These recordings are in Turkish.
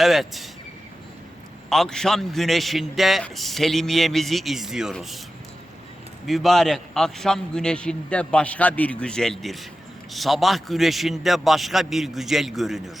Evet. Akşam güneşinde Selimiye'mizi izliyoruz. Mübarek akşam güneşinde başka bir güzeldir. Sabah güneşinde başka bir güzel görünür.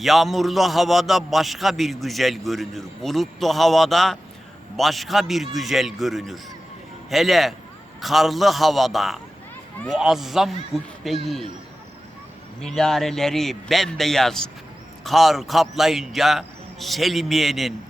Yağmurlu havada başka bir güzel görünür. Bulutlu havada başka bir güzel görünür. Hele karlı havada muazzam kubbeyi, minareleri bembeyaz kar kaplayınca Selimiye'nin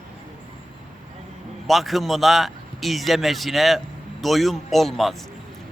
bakımına, izlemesine doyum olmaz.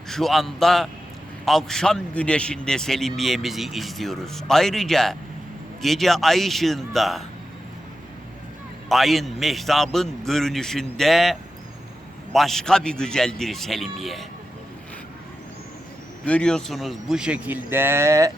Şu anda akşam güneşinde Selimiye'mizi izliyoruz. Ayrıca gece ay ışığında ayın mehtabın görünüşünde başka bir güzeldir Selimiye. Görüyorsunuz bu şekilde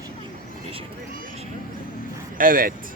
Evet.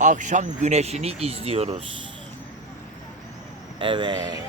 Akşam güneşini izliyoruz. Evet.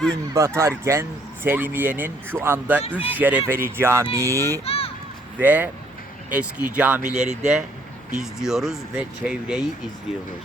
Gün batarken Selimiye'nin şu anda Üç Şerefeli Camii ve eski camileri de izliyoruz ve çevreyi izliyoruz.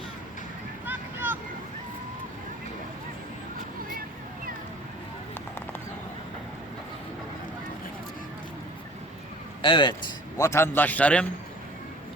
Evet, vatandaşlarım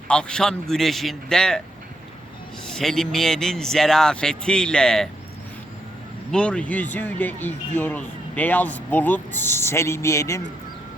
akşam güneşinde Selimiye'nin zerafetiyle nur yüzüyle izliyoruz. Beyaz bulut Selimiye'nin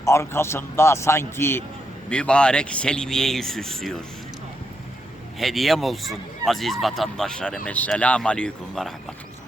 arkasında sanki mübarek Selimiye'yi süslüyor. Hediyem olsun aziz vatandaşlarım. Esselamu Aleyküm ve Rahmetullah.